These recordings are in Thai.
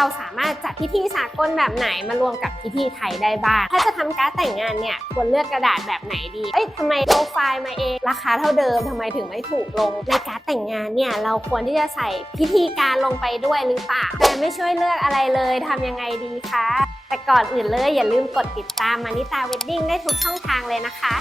เราสามารถจัดพิธีสากลแบบไหนมารวมกับพิธีไทยได้บ้าง ถ้าจะทำการ์ดแต่งงานเนี่ยควรเลือกกระดาษแบบไหนดี เอ้ยทำไมโปรไฟล์มาเอง ราคาเท่าเดิมทำไมถึงไม่ถูกลง ในการ์ดแต่งงานเนี่ยเราควรที่จะใส่พิธีการลงไปด้วยหรือเปล่า แต่ไม่ช่วยเลือกอะไรเลยทำยังไงดีคะ แต่ก่อนอื่นเลยอย่าลืมกดติดตามมานิตาเวดดิ้งได้ทุกช่องทางเลยนะคะ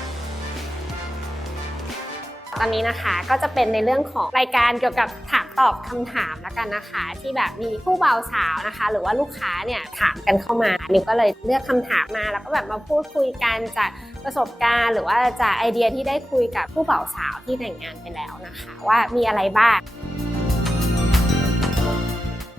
ตอนนี้นะคะก็จะเป็นในเรื่องของรายการเกี่ยวกับถ ตอบคำถามแล้วกันนะคะ ที่แบบมีผู้บ่าวสาวนะคะ หรือว่าลูกค้าเนี่ยถามกันเข้ามานิวก็เลยเลือกคำถามมา แล้วก็แบบมาพูดคุยกันจากประสบการณ์ หรือว่าจากไอเดียที่ได้คุยกับผู้บ่าวสาวที่แต่งงานไปแล้วนะคะ ว่ามีอะไรบ้าง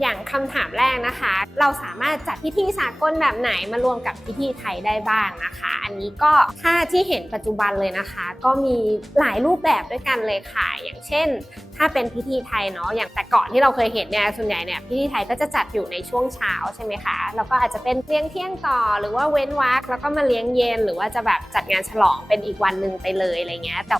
อย่างคำถามแรกนะคะ เราสามารถจัดพิธีสากลแบบไหนมารวมกับพิธีไทยได้บ้างนะคะ อันนี้ก็ถ้าที่เห็นปัจจุบันเลยนะคะ ก็มีหลายรูปแบบด้วยกันเลยค่ะ อย่างเช่น ถ้าเป็นพิธีไทยเนาะอย่างแต่ก่อนที่เราเคยเห็นเนี่ยส่วนใหญ่เนี่ยพิธีไทยก็จะจัดอยู่ในช่วงเช้าใช่ไหมคะแล้วก็อาจจะเป็นเลี้ยงเที่ยงต่อหรือว่าเว้นวักแล้วก็มาเลี้ยงเย็น หรือว่าจะแบบจัดงานฉลองเป็นอีกวันหนึ่งไปเลยอะไรเงี้ยแต่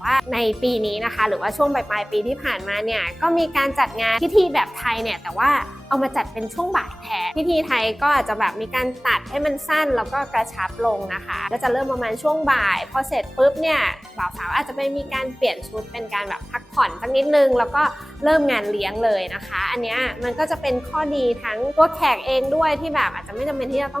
ว่าในปีนี้นะคะ หรือว่าช่วงปลายๆปีที่ผ่านมาเนี่ยก็มีการจัดงานพิธีแบบไทยเนี่ยแต่ว่า เอามาจัดเป็นช่วงบ่ายแทนพิธีไทยก็อาจจะแบบมีการตัดให้มันสั้นแล้วก็กระชับลงนะคะ ก็จะเริ่มประมาณช่วงบ่าย พอเสร็จปุ๊บเนี่ยบ่าวสาวอาจจะไปมีการเปลี่ยนชุดเป็นการแบบพักผ่อนสักนิดนึง แล้วก็เริ่มงานเลี้ยงเลยนะคะ อันเนี้ยมันก็จะเป็นข้อดีทั้งตัวแขกเองด้วยที่แบบอาจจะไม่จำเป็นที่จะต้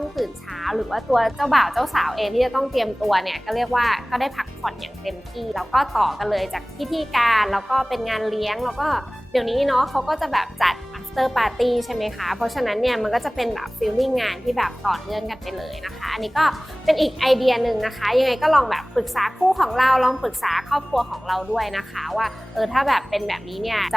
องตื่นเช้า หรือว่าตัวเจ้าบ่าวเจ้าสาวเองที่จะต้องเตรียมตัวเนี่ยก็เรียกว่าก็ได้พักผ่อนอย่างเต็มที่แล้วก็ต่อกันเลยจากพิธีการแล้วก็เป็นงานเลี้ยงแล้วก็เดี๋ยวนี้เนาะเขาก็จะแบบจัด after party ใช่ไหมคะ เพราะฉะนั้นเนี่ยมันก็จะเป็นแบบ feeling งานที่แบบต่อเนื่องกันไปเลยนะคะ อันนี้ก็เป็นอีกไอเดียหนึ่งนะคะ ยังไงก็ลองแบบปรึกษาคู่ของเราลองปรึกษาครอบครัวของเราด้วยนะคะ ว่าเออถ้าแบบเป็นแบบนี้เนี่ยจ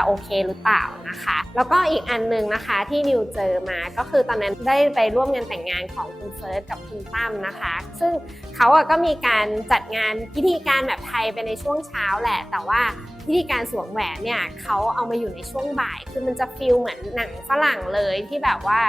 ะโอเคหรือเปล่านะคะ แล้วก็อีกอันหนึ่งนะคะที่นิวเจอมาก็คือตอนนั้นได้ไปร่วมงานแต่งงานของคุณเฟิร์สกับคุณตั้มนะคะ ซึ่งเขาอะก็มีการจัดงานพิธีการแบบไทยไปในช่วงเช้าแหละ แต่ว่าพิธีการสวมแหวนเนี่ยเขาเอามาอยู่ในช่วงบ่าย คือมันจะฟีลเหมือนหนังฝรั่งเลยที่แบบว่า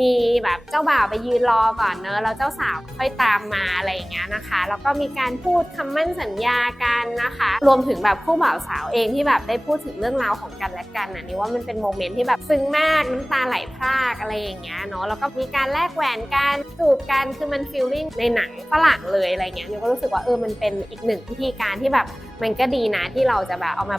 มีแบบเจ้าบ่าวไปยืนรอก่อนเนอะแล้วเจ้าสาวค่อยตามมาอะไรอย่างเงี้ยนะคะแล้วก็มีการพูดคำมั่นสัญญากันนะคะ รวมถึงแบบคู่บ่าวสาวเองที่แบบได้พูดถึงเรื่องราวของกันและกันนะนี่ว่ามันเป็นโมเมนต์ที่แบบซึ้งมากน้ำตาไหลพรากอะไรอย่างเงี้ยเนาะแล้วก็มีการแลกแหวนกันจูบกันคือมันฟีลลิ่งในหนังฝรั่งเลยอะไรเงี้ยนิวก็รู้สึกว่าเออมันเป็นอีกหนึ่งพิธีการที่แบบมันก็ดีนะที่เราจะแบบเอามา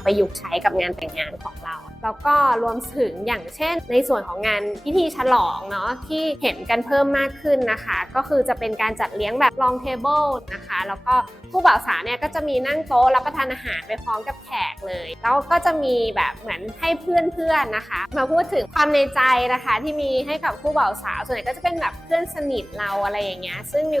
ประยุกต์ใช้กับงานแต่งงานของเรา แล้วก็รวมถึงอย่างเช่น ในส่วนของงานพิธีฉลองเนาะที่เห็นกันเพิ่มมากขึ้นนะคะ ก็คือจะเป็นการจัดเลี้ยงแบบ long table นะคะ แล้วก็ผู้บ่าวสาวเนี่ยก็จะมีนั่งโต๊ะรับประทานอาหารไปพร้อมกับแขกเลย แล้วก็จะมีแบบเหมือนให้เพื่อนๆนะคะ มาพูดถึงความในใจนะคะ ที่มีให้กับผู้บ่าวสาว ส่วนใหญ่ก็จะเป็นแบบเพื่อนสนิทเราอะไรอย่างเงี้ยซึ่งมิว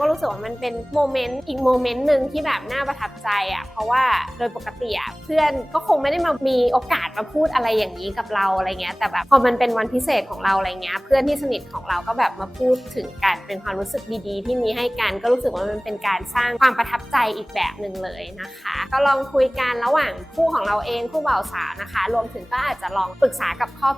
ก็รู้สึกว่ามันเป็นโมเมนต์อีกโมเมนต์หนึ่งที่แบบน่าประทับใจอะเพราะว่าโดยปกติอะเพื่อนก็คงไม่ได้มามีโอกาสมาพูดอะไรอย่างนี้กับเราอะไรเงี้ยแต่แบบพอมันเป็นวันพิเศษของเราอะไรเงี้ยเพื่อนที่สนิทของเราก็แบบมาพูดถึงกันเป็นความรู้สึกดีๆ ที่มีให้กันก็รู้สึกว่ามันเป็นการสร้างความประทับใจอีกแบบหนึ่งเลยนะคะ ก็ลองคุยกันระหว่างคู่ของเราเองคู่บ่าวสาวนะคะ รวมถึงก็อาจจะลองปรึกษากับครอบ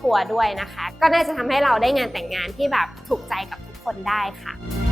ครัวด้วยนะคะ ก็น่าจะทำให้เราได้งานแต่งงานที่แบบถูกใจกับทุกคนได้ค่ะ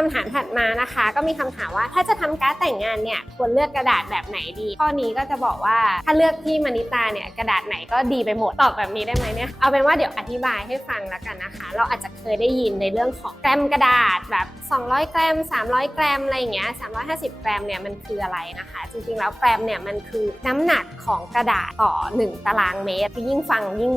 คำถามถัดมานะคะ ก็มีคำถามว่าถ้าจะทำการ์ดแต่งงานเนี่ยควรเลือกกระดาษแบบไหนดี ข้อนี้ก็จะบอกว่าถ้าเลือกที่มานิตาเนี่ยกระดาษไหนก็ดีไปหมดตอบแบบนี้ได้ไหมเนี่ยเอาเป็นว่าเดี๋ยวอธิบายให้ฟังแล้วกันนะคะ เราอาจจะเคยได้ยินในเรื่องของแกรมกระดาษแบบ 200 แกรม 300 แกรมอะไรอย่างเงี้ย350 แกรมเนี่ยมันคืออะไรนะคะ จริงๆแล้วแกรมเนี่ยมันคือน้ำหนักของกระดาษต่อ 1 ตารางเมตร ยิ่งฟังยิ่ง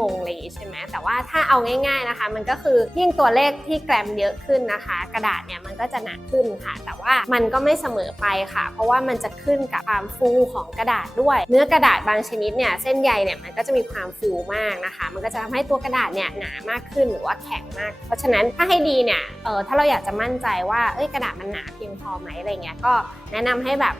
งงเลยใช่ไหมแต่ว่าถ้าเอาง่าย ๆนะคะ มันก็คือยิ่งตัวเลขที่แกรมเยอะขึ้นนะคะ กระดาษเนี่ยมันก็จะหนักขึ้นค่ะ แต่ว่ามันก็ไม่เสมอไปค่ะ เพราะว่ามันจะขึ้นกับความฟูของกระดาษด้วย เนื้อกระดาษบางชนิดเนี่ยเส้นใยเนี่ยมันก็จะมีความฟูมากนะคะ มันก็จะทำให้ตัวกระดาษเนี่ยหนามากขึ้นหรือว่าแข็งมาก เพราะฉะนั้นถ้าให้ดีเนี่ยเออถ้าเราอยากจะมั่นใจว่าเอ้ยกระดาษมันหนาเพียงพอไหมอะไรเงี้ยก็แนะนำให้แบบ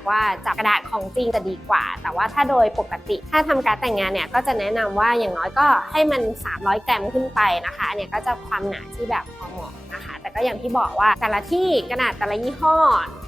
ว่าจับกระดาษของจริงจะดีกว่า แต่ว่าถ้าโดยปกติถ้าทำการแต่งงานเนี่ยก็จะแนะนำว่าอย่างน้อยก็ให้มัน 300แกรมขึ้นไปนะคะอันเนี้ยก็จะความหนาที่แบบพอเหมาะนะคะ ก็อย่างที่บอกว่าแต่ละที่ขนาดแต่ละยี่ห้อ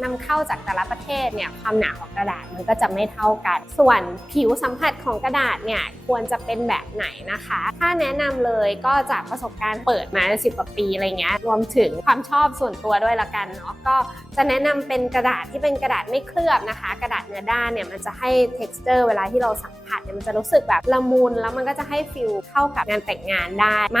นำเข้าจากแต่ละประเทศเนี่ยความหนาของกระดาษมันก็จะไม่เท่ากัน ส่วนผิวสัมผัสของกระดาษเนี่ยควรจะเป็นแบบไหนนะคะ ถ้าแนะนำเลยก็จากประสบการณ์เปิดมาสิบกว่าปีอะไรเงี้ยรวมถึงความชอบส่วนตัวด้วยละกันเนาะก็จะแนะนำเป็นกระดาษที่เป็นกระดาษไม่เคลือบนะคะ กระดาษเนื้อด้านเนี่ยมันจะให้ texture เวลาที่เราสัมผัสเนี่ยมันจะรู้สึกแบบละมุนแล้วมันก็จะให้ฟิลเข้ากับงานแต่งงานได้ม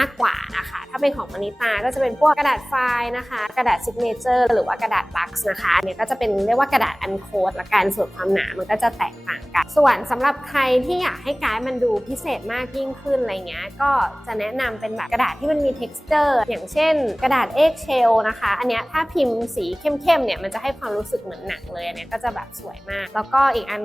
ากกว่านะคะ ถ้าเป็นของมณิตาก็จะเป็นพวกกระดาษไฟล์นะคะ กระดาษซิกเนเจอร์หรือว่ากระดาษลักซ์นะคะเนี่ยก็จะเป็นเรียกว่ากระดาษอันโคดละกันส่วนความหนามันก็จะแตกต่างกัน ส่วนสำหรับใครที่อยากให้การ์ดมันดูพิเศษมากยิ่งขึ้นอะไรเงี้ยก็จะแนะนำเป็นแบบกระดาษที่มันมี texture อย่างเช่น กระดาษเอ็กเชลนะคะ อันเนี้ยถ้าพิมพ์สีเข้มๆเนี่ยมันจะให้ความรู้สึกเหมือนหนังเลยอันเนี้ยก็จะแบบสวยมาก แล้วก็อีกอัน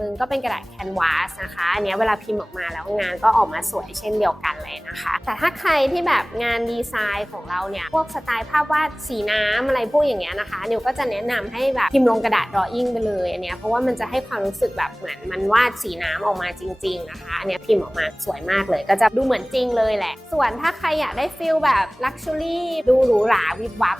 นึงก็เป็นกระดาษแคนวาสนะคะอันเนี้ยเวลาพิมพ์ออกมาแล้วงานก็ออกมาสวยเช่นเดียวกันเลยนะคะ แต่ถ้าใครที่แบบงานดีไซน์ของเราเนี่ยพวกสไตล์ภาพวาดสีน้ำอะไรพวกอย่างเงี้ยนะคะนิวก็จะแนะนำให้แบบพิมพ์ลงกระดาษดรออิ่งไปเลยอันเนี้ยเพราะว่ามันจะให้ความรู้สึกแบบเหมือนมันวาดสีน้ำออกมาจริง ๆ นะคะ อันเนี้ยพิมพ์ออกมาสวยมากเลย ก็จะดูเหมือนจริงเลยแหละ ส่วนถ้าใครอยากได้ฟิลแบบลักชัวรี่ดูหรูหราวิบวับ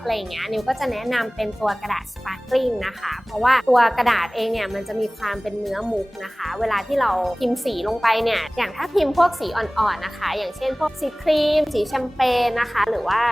อะไรเงี้ยนิวก็จะแนะนำเป็นตัวกระดาษสปาร์คลิงนะคะ เพราะว่าตัวกระดาษเองเนี่ยมันจะมีความเป็นเนื้อมุกนะคะ เวลาที่เราพิมพ์สีลงไปเนี่ยอย่างถ้าพิมพ์พวกสีอ่อนๆนะคะ อย่างเช่นพวกสีครีม สีแชมเปญนะคะ หรือว่า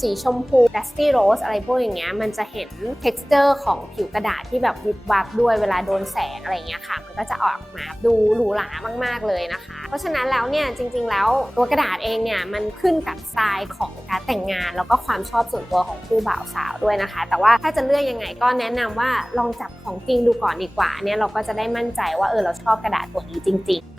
สีชมพูดัสตี้โรสอะไรพวกอย่างเงี้ยมันจะเห็น texture ของผิวกระดาษที่แบบวิบวับด้วยเวลาโดนแสงอะไรเงี้ยค่ะ มันก็จะออกมาดูหรูหรามากๆเลยนะคะ เพราะฉะนั้นแล้วเนี่ยจริง ๆ แล้วตัวกระดาษเองเนี่ยมันขึ้นกับสไตล์ของการแต่งงาน แล้วก็ความชอบส่วนตัวของคู่บ่าวสาวด้วยนะคะ แต่ว่าถ้าจะเลือกยังไงก็แนะนำว่าลองจับของจริงดูก่อนดีกว่าเนี่ยเราก็จะได้มั่นใจว่าเออเราชอบกระดาษตัวนี้จริง ๆ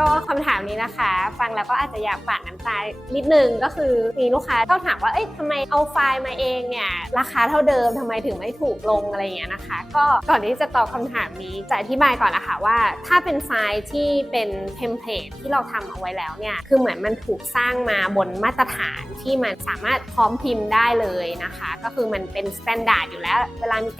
ก็คำถามนี้นะคะ ฟังแล้วก็อาจจะอยากปาดน้ำตานิดนึงก็คือมีลูกค้าก็ถามว่าเอ้ยทำไมเอาไฟล์มาเองเนี่ยราคาเท่าเดิมทำไมถึงไม่ถูกลงอะไรอย่างเงี้ยนะคะ ก็ก่อนที่จะตอบคำถามนี้จะอธิบายก่อนนะคะว่า ถ้าเป็นไฟล์ที่เป็นเทมเพลตที่เราทำเอาไว้แล้วเนี่ยคือเหมือนมันถูกสร้างมาบนมาตรฐานที่มันสามารถพร้อมพิมพ์ได้เลยนะคะ ก็คือมันเป็นสแตนดาร์ดอยู่แล้ว เวลามี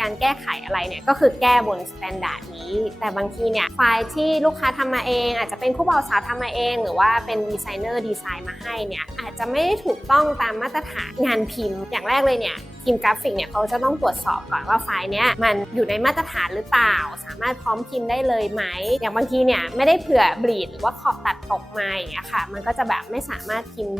การแก้ไขอะไรเนี่ยก็คือแก้บนสแตนดาร์ดนี้ แต่บางทีเนี่ยไฟล์ที่ลูกค้าทำมาเอง อาจจะเป็นคู่บ่าวสาวทำมาเอง หรือว่าเป็นดีไซเนอร์ดีไซน์มาให้เนี่ยอาจจะไม่ได้ถูกต้องตามมาตรฐานงานพิมพ์ อย่างแรกเลยเนี่ยทีมกราฟิกเนี่ยเขาจะต้องตรวจสอบก่อนว่าไฟล์เนี้ยมันอยู่ในมาตรฐานหรือเปล่า สามารถพร้อมพิมพ์ได้เลยไหม อย่างบางทีเนี่ยไม่ได้เผื่อบลีดหรือว่าขอบตัดตกมาอย่างเงี้ยค่ะ มันก็จะแบบไม่สามารถพิมพ์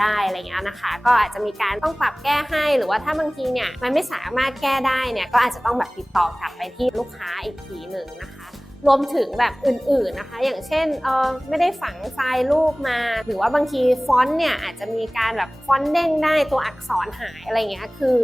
ได้อะไรเงี้ยนะคะ ก็อาจจะมีการต้องปรับแก้ให้หรือว่าถ้าบางทีเนี่ยมันไม่สามารถแก้ได้เนี่ยก็อาจจะต้องแบบติดต่อกลับไปที่ลูกค้าอีกทีหนึ่งนะคะ รวมถึงแบบอื่นๆนะคะ อย่างเช่นเออไม่ได้ฝังไฟล์รูปมา หรือว่าบางทีฟอนต์เนี่ยอาจจะมีการแบบฟอนต์เด้งได้ตัวอักษรหายอะไรเงี้ยคือ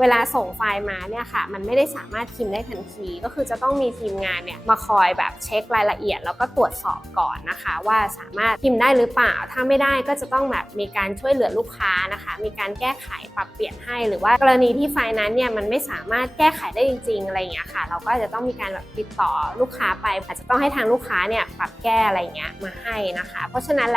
เวลาส่งไฟล์มาเนี่ยค่ะ มันไม่ได้สามารถพิมพ์ได้ทันที ก็คือจะต้องมีทีมงานเนี่ยมาคอยแบบเช็ครายละเอียด แล้วก็ตรวจสอบก่อนนะคะ ว่าสามารถพิมพ์ได้หรือเปล่า ถ้าไม่ได้ก็จะต้องแบบมีการช่วยเหลือลูกค้านะคะ มีการแก้ไขปรับเปลี่ยนให้ หรือว่ากรณีที่ไฟล์นั้นเนี่ยมันไม่สามารถแก้ไขได้จริงๆอะไรอย่างเงี้ยค่ะ เราก็จะต้องมีการแบบติดต่อลูกค้าไปอาจจะต้องให้ทางลูกค้าเนี่ยปรับแก้อะไรเงี้ยมาให้นะคะ เพราะฉะนั้นแ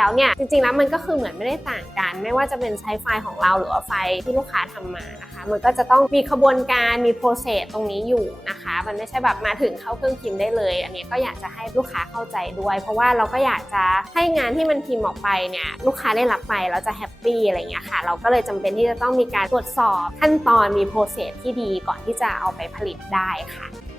ล้วเนี่ยจริงๆแล้วมันก็คือเหมือนไม่ได้ต่างกัน ไม่ว่าจะเป็นใช้ไฟล์ของเราหรือว่าไฟล์ที่ลูกค้าทำมานะคะ มันก็จะต้องมีขบวนการมีโปรเซสตรงนี้อยู่นะคะ มันไม่ใช่แบบมาถึงเข้าเครื่องพิมพ์ได้เลย อันนี้ก็อยากจะให้ลูกค้าเข้าใจด้วย เพราะว่าเราก็อยากจะให้งานที่มันพิมพ์ออกไปเนี่ยลูกค้าได้รับไปแล้วจะแฮปปี้อะไรเงี้ยค่ะ เราก็เลยจำเป็นที่จะต้องมีการตรวจสอบขั้นตอนมีโปรเซสที่ดีก่อนที่จะเอาไปผลิตได้ค่ะ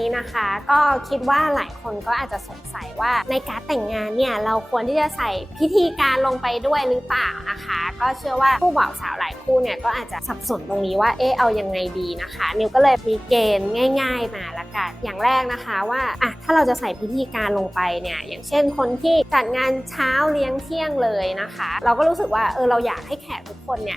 นี้นะคะ ก็คิดว่าหลายคนก็อาจจะสงสัยว่าในการแต่งงานเนี่ยเราควรที่จะใส่พิธีการลงไปด้วยหรือเปล่านะคะ ก็เชื่อว่าผู้บ่าวสาวหลายคู่เนี่ยก็อาจจะสับสนตรงนี้ว่าเอ๊ะเอายังไงดีนะคะ นิวก็เลยมีเกณฑ์ง่าย ๆ มาละกันอย่างแรกนะคะว่าอะถ้าเราจะใส่พิธีการลงไปเนี่ยอย่างเช่นคนที่จัดงานเช้าเลี้ยงเที่ยงเลยนะคะ เราก็รู้สึกว่าเออเราอยากให้แขกทุกคนเนี่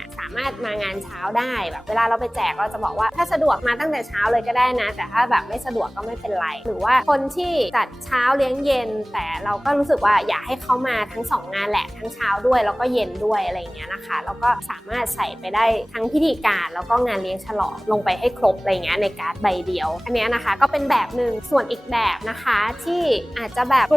ยสามารถมางานเช้าได้แบบเวลาเราไปแจกเราจะบอกว่าถ้าสะดวกมาตั้งแต่เช้าเลยก็ได้นะ แต่ถ้าแบบไม่สะดวกก็ไม่เป็นไร หรือว่าคนที่จัดเช้าเลี้ยงเย็น แต่เราก็รู้สึกว่าอยากให้เขามาทั้งสองงานแหละทั้งเช้าด้วยแล้วก็เย็นด้วยอะไรเงี้ยนะคะแล้วก็สามารถใส่ไปได้ทั้งพิธีการแล้วก็งานเลี้ยงฉลองลงไปให้ครบอะไรเงี้ยในการ์ดใบเดียว อันนี้นะคะก็เป็นแบบหนึ่งส่วนอีกแบบนะคะที่อาจจะแบบก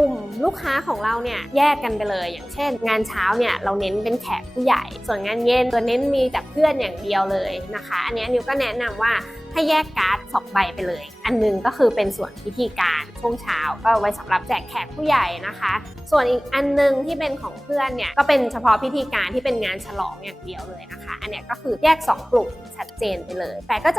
ลุ่มลูกค้าของเราเนี่ยแยกกันไปเลย อย่างเช่น งานเช้าเนี่ยเราเน้นเป็นแขกผู้ใหญ่ ส่วนงานเย็นตัวเน้นมีแต่เพื่อนอย่างเดียวเลยนะคะ อันนี้นิวก็แนะนำว่า ให้แยกการ์ดสองใบไปเลย อันหนึงก็คือเป็นส่วนพิธีการช่วงเช้าก็ไว้สำหรับแจกแขกผู้ใหญ่นะคะ ส่วนอีกอันหนึงที่เป็นของเพื่อนเนี่ยก็เป็นเฉพาะพิธีการที่เป็นงานฉลองอย่างเดียวเลยนะคะ อันเนี้ยก็คือแยก 2 กลุ่มชัดเจนไปเลย แต่ก็จ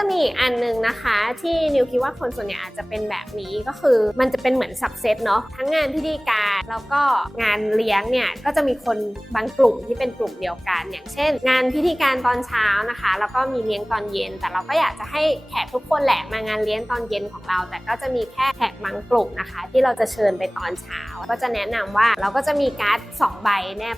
ะมีอีกอันหนึงนะคะ ที่นิวคิดว่าคนส่วนใหญ่อาจจะเป็นแบบนี้ก็คือมันจะเป็นเหมือนสับเซตเนาะทั้งงานพิธีการแล้วก็งานเลี้ยงเนี่ยก็จะมีคนบางกลุ่มที่เป็นกลุ่มเดียวกัน อย่างเช่น งานพิธีการตอนเช้านะคะ แล้วก็มีเลี้ยงตอนเย็น แต่เราก็อยากจะให้แขกทุกคนแหละมางานเลี้ยงตอนเย็นของเรา แต่ก็จะมีแค่แขกบางกลุ่มนะคะ ที่เราจะเชิญไปตอนเช้า ก็จะแนะนำว่าเราก็จะมีการ์ดสองใบแนบ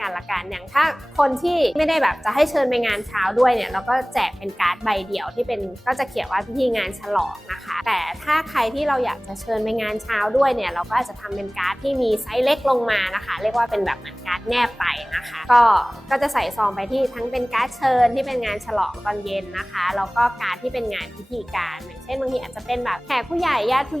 กันละกันอย่างถ้าคนที่ไม่ได้แบบจะให้เชิญไปงานเช้าด้วยเนี่ยเราก็แจกเป็นการ์ดใบเดียวที่เป็นก็จะเขียนว่าพิธีงานฉลองนะคะ แต่ถ้าใครที่เราอยากจะเชิญไปงานเช้าด้วยเนี่ยเราก็อาจจะทำเป็นการ์ดที่มีไซส์เล็กลงมานะคะ เรียกว่าเป็นแบบเหมือนการ์ดแนบไปนะคะ ก็ก็จะใส่ซองไปที่ทั้งเป็นการ์ดเชิญที่เป็นงานฉลองตอนเย็นนะคะแล้วก็การ์ดที่เป็นงานพิธีการอย่างเช่นบางทีอาจจะเป็นแบบแขกผู้ใหญ่ญาติผู้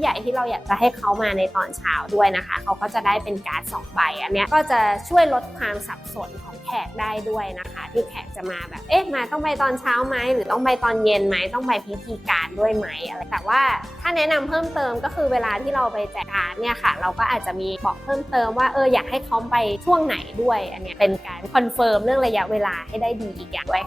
ใหญ่ที่เราอยากจะให้เขามาในตอนเช้าด้วยนะคะ เขาก็จะได้เป็นการ์ดสองใบอันนี้ก็จะช่วยลดความสับสนของแขกได้ด้วยนะคะ ที่แขกจะมาแบบเอ๊ะมาต้องไปตอนเช้าไหมหรือต้องไปตอนเย็นไหมต้องไปพิธีการด้วยไหมอะไรแต่ว่าถ้าแนะนำเพิ่มเติมก็คือเวลาที่เราไปแจกการ์ดเนี่ยค่ะ เราก็อาจจะมีบอกเพิ่มเติมว่าเอออยากให้เขาไปช่วงไหนด้วยอันนี้เป็นการคอนเฟิร์มเรื่องระยะเวลาให้ได้ดีอีกอย่างด้วย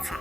ค่ะ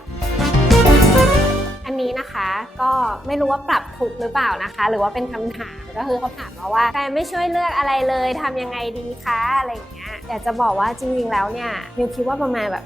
อันนี้นะคะก็ไม่รู้ว่าปรับถูกหรือเปล่านะคะ หรือว่าเป็นคำถามก็คือเขาถามมาว่าแฟนไม่ช่วยเลือกอะไรเลยทำยังไงดีคะอะไรอย่างเงี้ยอยากจะบอกว่าจริงๆแล้วเนี่ยนิวคิดว่าประมาณแบบ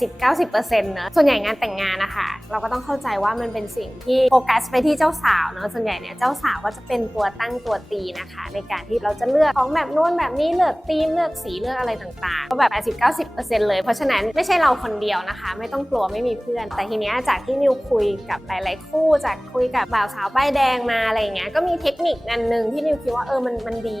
80-90%เนอะส่วนใหญ่งานแต่งงานนะคะเราก็ต้องเข้าใจว่ามันเป็นสิ่งที่โฟกัสไปที่เจ้าสาวเนอะส่วนใหญ่เนี่ยเจ้าสาวก็จะเป็นตัวตั้งตัวตีนะคะ ในการที่เราจะเลือกของแบบโน้นแบบนี้เลือกธีมเลือกสีเลือกอะไรต่างๆก็แบบ80-90%เลยเพราะฉะนั้นไม่ใช่เราคนเดียวนะคะ ไม่ต้องกลัวไม่มีเพื่อน แต่ทีเนี้ยจากที่นิวคุยกับหลาย ๆ คู่จากคุยกับบ่าวสาวป้ายแดงมาอะไรเงี้ยก็มีเทคนิคอันหนึ่งที่นิวคิดว่าเออมันมันดี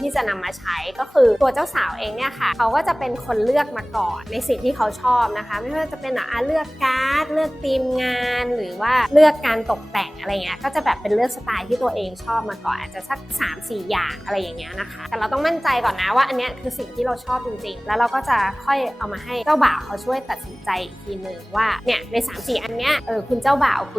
ที่จะนำมาใช้ก็คือตัวเจ้าสาวเองเนี่ยค่ะเขาก็จะเป็นคนเลือกมาก่อนในสิ่งที่เขาชอบนะคะ ไม่ว่าจะเป็นอะเลือกการ์ดเลือกธีมงาน หรือว่าเลือกการตกแต่งอะไรเงี้ยก็จะแบบเป็นเลือกสไตล์ที่ตัวเองชอบมาก่อนอาจจะสัก 3 4 อย่างอะไรอย่างเงี้ยนะคะ แต่เราต้องมั่นใจก่อนนะว่าอันเนี้ยคือสิ่งที่เราชอบจริงๆ แล้วเราก็จะค่อยเอามาให้เจ้าบ่าวเขาช่วยตัดสินใจอีกทีหนึ่งว่าเนี่ยใน3 4อันเนี้ยเออคุณเจ้าบ่าวคุ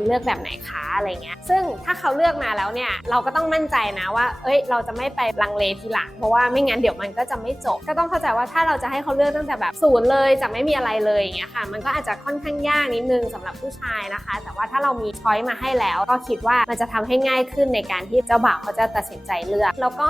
ณเลือกแบบไหนคะอะไรเงี้ย ซึ่งถ้าเขาเลือกมาแล้วเนี่ยเราก็ต้องมั่นใจนะว่า เอ้ย เราจะไม่ไปลังเลทีหลัง เพราะว่าไม่งั้นเดี๋ยวมันก็จะไม่จบ ก็ต้องเข้าใจว่าถ้าเราจะให้เขาเลือกตั้งแต่แบบศูนย์เลยจะไม่มีอะไรเลยอย่างเงี้ยค่ะ มันก็อาจจะค่อนข้างยากนิดนึงสำหรับผู้ชายนะคะ แต่ว่าถ้าเรามีช้อยมาให้แล้ว ก็คิดว่ามันจะทำให้ง่ายขึ้นในการที่เจ้าบ่าวเขาจะตัดสินใจเลือก แล้วก็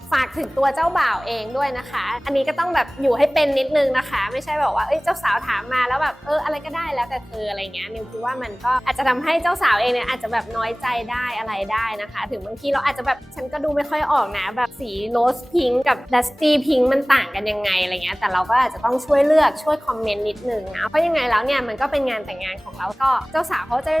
ฝากถึงตัวเจ้าบ่าวเองด้วยนะคะ อันนี้ก็ต้องแบบอยู่ให้เป็นนิดนึงนะคะ ไม่ใช่แบบว่าเอ้ยเจ้าสาวถามมาแล้วแบบเอออะไรก็ได้แล้วแต่เธออะไรเงี้ยนิวคิดว่ามันก็อาจจะทำให้เจ้าสาวเองเนี่ยอาจจะแบบน้อยใจได้อะไรได้นะคะ ถึงบางทีเราอาจจะแบบฉันก็ดูไม่ค่อยออกนะ แบบสีโรสพิงกับดัสตี้พิงมันต่างกันยังไงอะไรเงี้ยแต่เราก็อาจจะต้องช่วยเลือกช่วยคอมเมนต์นิดนึงนะเพราะยังไงแล้วเนี่ยมันก็เป็นงานแต่งงานของเราก็เจ้าสาวเขาจะได้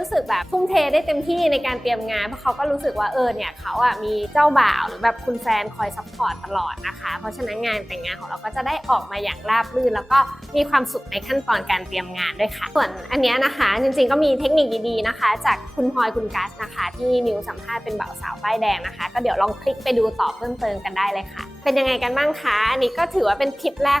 รู้สึกแบบทุ่มเทได้เต็มที่ในการเตรียมงานเพราะเขาก็รู้สึกว่าเออเนี่ยเขาอะมีเจ้าบ่าวหรือแบบคุณแฟนคอยซัพพอร์ตตลอดนะคะ เพราะฉะนั้นงานแต่งงานของเราก็จะได้ออกมาอย่างราบรื่น แล้วก็มีความสุขในขั้นตอนการเตรียมงานด้วยค่ะ ส่วนอันนี้นะคะ จริงๆก็มีเทคนิคดีๆนะคะ จากคุณพลอยคุณกัสนะคะ ที่นิวสัมภาษณ์เป็นบ่าวสาวป้ายแดงนะคะ ก็เดี๋ยวลองคลิกไปดูต่อเพิ่มเติมกันได้เลยค่ะ เป็นยังไงกันบ้างคะอันนี้ก็ถือว่าเป็นคลิปแรก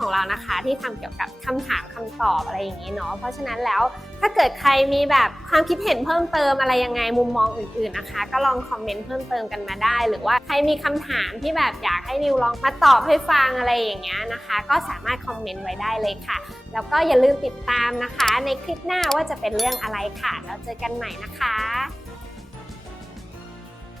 ของเรานะคะ ที่ทำเกี่ยวกับคำถามคำตอบอะไรอย่างนี้เนาะเพราะฉะนั้นแล้วถ้าเกิดใครมีแบบความคิดเห็นเพิ่มเติมอะไรยังไงมุมมองอื่นๆนะคะ ก็ลองคอมเมนต์เพิ่มเติมกันมาได้ หรือว่าใครมีคำถามที่แบบแบบอยากให้นิวลองมาตอบให้ฟังอะไรอย่างเงี้ยนะคะ ก็สามารถคอมเมนต์ไว้ได้เลยค่ะ แล้วก็อย่าลืมติดตามนะคะ ในคลิปหน้าว่าจะเป็นเรื่องอะไรค่ะ แล้วเจอกันใหม่นะคะ